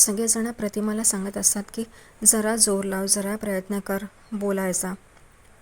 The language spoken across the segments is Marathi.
सगळेजण प्रतिमाला सांगत असतात की जरा जोर लाव जरा प्रयत्न कर बोलायचा.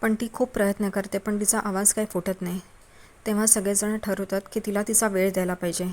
पण ती खूप प्रयत्न करते पण तिचा आवाज काही फुटत नाही. तेव्हा सगळेजण ठरवतात की तिला तिचा वेळ द्यायला पाहिजे.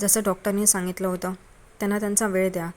जसं डॉक्टरनी सांगितलं होतं त्यांना त्यांचा वेळ द्या.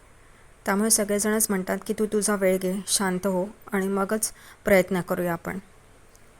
त्यामुळे सगळेजणच म्हणतात की तू तुझा वेळ घे शांत हो आणि मगच प्रयत्न करूया आपण.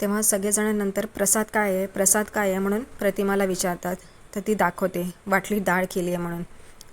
तेव्हा सगळेजण नंतर प्रसाद काय आहे? प्रसाद काय आहे? म्हणून प्रतिमाला विचारतात. तर ती दाखवते वाटली डाळ केली आहे म्हणून.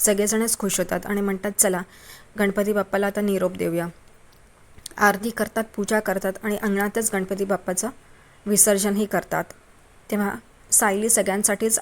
सगळेजणच खुश होतात आणि म्हणतात चला गणपती बाप्पाला आता निरोप देऊया. आरती करतात पूजा करतात आणि अंगणातच गणपती बाप्पाचं विसर्जनही करतात. तेव्हा सायली सगळ्यांसाठीच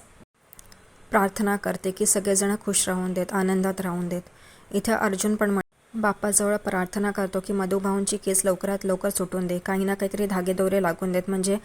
प्रार्थना करते की सगळेजण खुश राहून देत आनंदात राहून देत. इथे अर्जुन पण बाप्पाजवळ प्रार्थना करतो की मधुभाऊंची केस लवकरात लवकर सुटून दे. काही ना काहीतरी धागेदोरे लागून देत. म्हणजे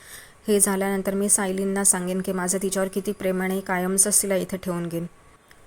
हे झाल्यानंतर मी सायलींना सांगेन की माझं तिच्यावर किती प्रेम आहे कायमचंच तिला इथे ठेवून घेईन.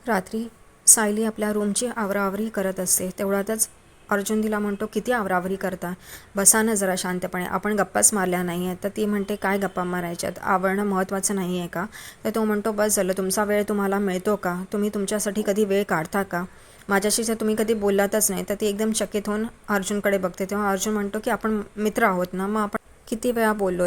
रात्री सायली आपल्या रूमची आवराआवरी करत असते. तेवढ्यातच अर्जुन तिला म्हणतो किती आवरावरी करता? बसा ना जरा शांतपणे. आपण गप्पाच मारल्या नाही आहेत तर ती म्हणते काय गप्पा मारायच्यात? आवरणं महत्त्वाचं नाही आहे का? तर तो म्हणतो बस झालं. तुमचा वेळ तुम्हाला मिळतो का? तुम्ही तुमच्यासाठी कधी वेळ काढता का? माझ्याशी जर तुम्ही कधी बोललातच नाही तर ती एकदम चकित होऊन अर्जुनकडे बघते. तेव्हा अर्जुन म्हणतो की आपण मित्र आहोत ना मग आपण किती वेळा बोललो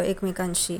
एकमेकांशी?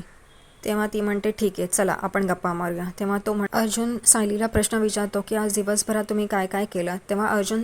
तेव्हा ती म्हणते ठीक आहे चला आपण गप्पा मारूया. तेव्हा तो म्हण अर्जुन सायलीला प्रश्न विचारतो की आज दिवसभरात तुम्ही काय काय केलं? तेव्हा अर्जुन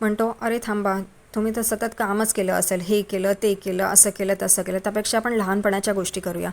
म्हणतो अरे थांबा तुम्ही तर सतत कामच केलं असेल हे केलं ते केलं असं केलं तसं केलं त्यापेक्षा आपण लहानपणाच्या गोष्टी करूया.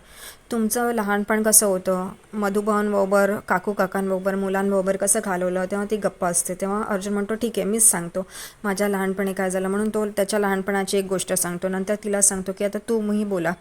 तुमचं लहानपण कसं होतं? मधुभावांबरोबर काकू काकांबरोबर मुलांबरोबर कसं घालवलं? तेव्हा ती गप्पा असते. तेव्हा अर्जुन म्हणतो ठीक आहे मीच सांगतो. माझ्या लहानपणी काय झालं? म्हणून तो त्याच्या लहानपणाची एक गोष्ट सांगतो. नंतर तिला सांगतो की आता तू मी बोला.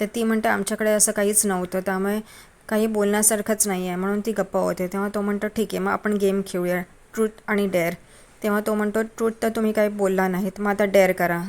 तर ती म्हणते आमच्याकडे असं काहीच नव्हतं. त्यामुळे काही बोलण्यासारखंच नाही आहे. म्हणून ती गप्पा होते. तेव्हा तो म्हणतो ठीक आहे मग आपण गेम खेळूया. ट्रूथ आणि डेअर. तेव्हा तो म्हणतो ट्रूथ तर तुम्ही काही बोलला नाहीत. मग आता डेअर करा.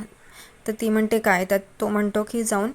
तर ती म्हणते काय? तर तो म्हणतो की जाऊन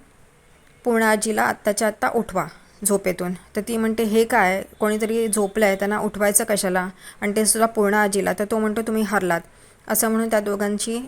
पूर्ण आजीला आत्ताच्या आत्ता उठवा झोपेतून. तर ती म्हणते हे काय? कोणीतरी झोपलं आहे त्यांना उठवायचं कशाला? आणि ते सुद्धा पूर्ण आजीला. तर तो म्हणतो तुम्ही हरलात. असं म्हणून त्या दोघांची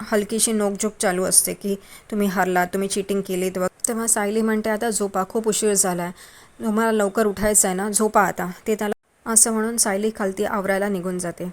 हलकीशी नोकझोक चालू असते की तुम्ही हरलात तुम्ही चिटिंग केलीत व तेव्हा सायली म्हणते आता झोपा खूप उशीर झाला आहे तुम्हाला लवकर उठायचं आहे ना? झोपा आता. ते त्याला असं म्हणून सायली खालती आवरायला निघून जाते.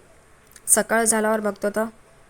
सकाळ झाल्यावर बघतो तर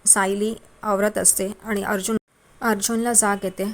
सायली आवरत असते आणि अर्जुन अर्जुनला जाग येते.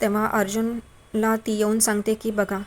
तेव्हा अर्जुनला ती येऊन सांगते की बघा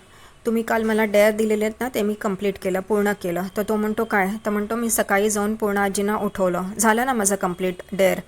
तुम्ही काल मला डेअर दिलेले आहेत ना ते मी कंप्लीट केलं पूर्ण केलं. तर तो म्हणतो काय? तर म्हणतो मी सकाळी जाऊन पूर्ण आजींना उठवलं. झालं ना माझं कंप्लीट डेअर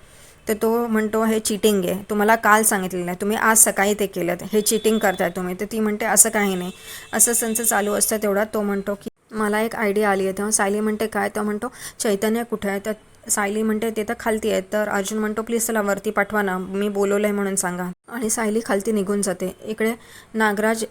तर तो म्हणतो हे चिटिंग आहे. तुम्हाला काल सांगितलेलं आहे तुम्ही आज सकाळी ते केलं हे चिटिंग करताय तुम्ही. तर ती म्हणते असं काही नाही. असं त्यांचं चालू असतं तेवढा. तो म्हणतो की मला एक आयडिया आली आहे. तेव्हा सायली म्हणते काय? तर म्हणतो चैतन्य कुठे आहे? तर सायली म्हणते ते तर खालती आहे तर अर्जुन म्हणतो प्लीज त्याला वरती पाठवा ना. मी बोलवलं आहे म्हणून सांगा. आणि सायली खालती निघून जाते. इकडे नागराज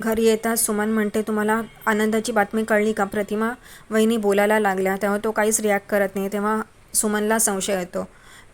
घरी येता सुमन म्हणते तुम्हाला आनंदाची बातमी कळली का? प्रतिमा वहिनी बोलायला लागल्या. तेव्हा तो काहीच रिॲक्ट करत नाही. तेव्हा सुमनला संशय येतो.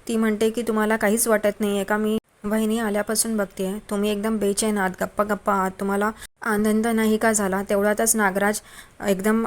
ती म्हणते की तुम्हाला काहीच वाटत नाही आहे का? मी वहिनी आल्यापासून बघते. तुम्ही एकदम बेचैन आहात गप्पा गप्पा आहात. तुम्हाला आनंद नाही का झाला? तेवढ्यातच नागराज एकदम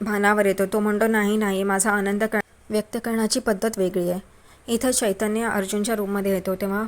भानावर येतो. तो म्हणतो नाही नाही माझा आनंद कर व्यक्त करण्याची पद्धत वेगळी आहे. इथं चैतन्य अर्जुनच्या रूममध्ये येतो. तेव्हा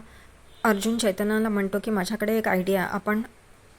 अर्जुन चैतन्याला म्हणतो की माझ्याकडे एक आयडिया आपण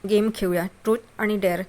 गेम खेळूया. ट्रूथ आणि डेअर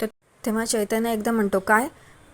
तर तेव्हा चैतन्य एकदम म्हणतो काय?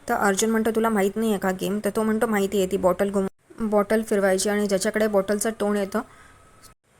तर अर्जुन म्हणतो तुला माहीत नाही आहे का गेम तर तो म्हणतो माहिती आहे. ती बॉटल घुम बॉटल फिरवायची आणि ज्याच्याकडे बॉटलचं टोन येतं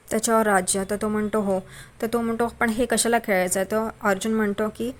त्याच्यावर राज्य. तर तो म्हणतो हो. तर तो म्हणतो पण हे कशाला खेळायचं आहे? तर अर्जुन म्हणतो की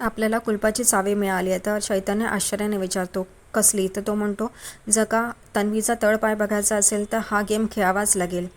आपल्याला कुलपाची चावी मिळाली आहे. तर चैतन्य आश्चर्याने विचारतो कसली? तर तो म्हणतो जर का तन्वीचा तळपाय बघायचा असेल तर हा गेम खेळावाच लागेल.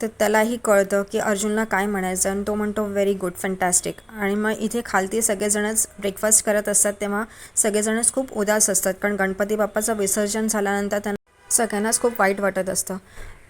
तर त्यालाही कळतं की अर्जुनला काय म्हणायचं आणि तो म्हणतो व्हेरी गुड फॅन्टॅस्टिक आणि मग इथे खालती सगळेजणच ब्रेकफास्ट करत असतात तेव्हा सगळेजणच खूप उदास असतात. कारण गणपती बाप्पाचं विसर्जन झाल्यानंतर त्यांना सगळ्यांनाच खूप वाईट वाटत असतं.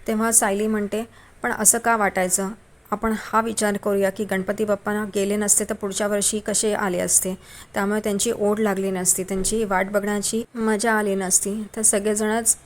तेव्हा सायली म्हणते पण असं का वाटायचं? आपण हा विचार करूया की गणपती बाप्पांना गेले नसते तर पुढच्या वर्षी कसे आले असते? त्यामुळे त्यांची ओढ लागली नसती त्यांची वाट बघण्याची मजा आली नसती. तर सगळेजणच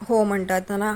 हो म्हणतात. त्यांना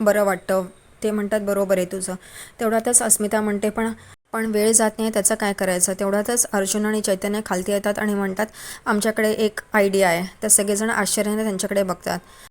बरं वाटतं. ते म्हणतात बरोबर आहे तुझं. तेवढ्यातच अस्मिता म्हणते पण पण वेळ जात नाही त्याचं काय करायचं? तेवढ्यातच अर्जुन आणि चैतन्य खालती येतात आणि म्हणतात आमच्याकडे एक आयडिया आहे. तर सगळेजण आश्चर्याने त्यांच्याकडे बघतात.